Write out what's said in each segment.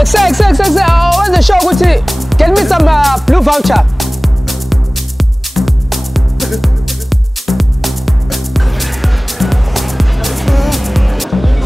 exe exe exe exe wenze sure ukuthi get me some uh, blue voucher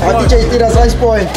Ah, DJ Tira Size Point.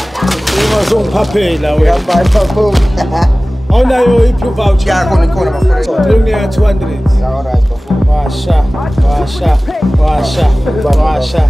ungazongiphaphela wena awunayo i-blue voucher Ya khona khona bafowethu. kulokunika 200 Alright bafowethu. washa washa washa washa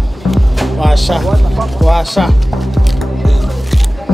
washa washa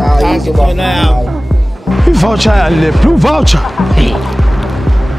Ah, Thank yizo you, khona yawo. bafowethu. i-voucher le blue voucher.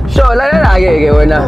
Sure lalela-ke ke wena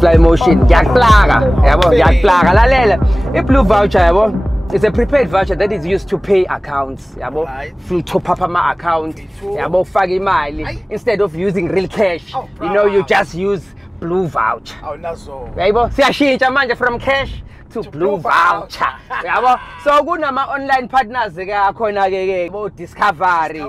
fly motion ngiyakuplaka yabo ngiyakuplaka lalela i-blue voucher yabo it's a prepaid voucher that is used to pay accounts yabo Right. to top up ama-account True. yabo ufake imali instead of using real cash Oh, you know you just use blue voucher. Awunazo yabo siyashintsha manje from cash to blue blue voucher. Yabo so kunama-online partners ke akhona-ke ke bo discovery.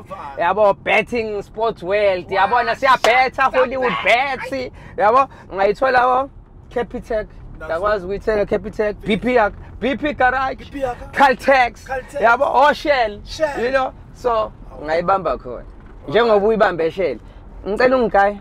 yabo betting sports world yabona siyabetha hollywood bets yabo ungayithola ko capitec. Uyakwazi ukuyithenga capitec? Bp yak bp garage. Caltex. Yabo oshell Shell. you know so ungayibamba khona. Njengoba uyibambe shell. Ngicela vele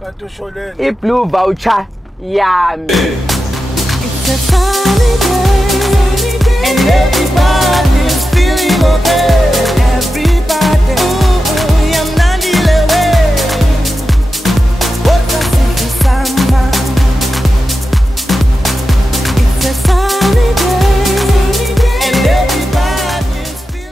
kanti usho leni i-blue voucher. Yami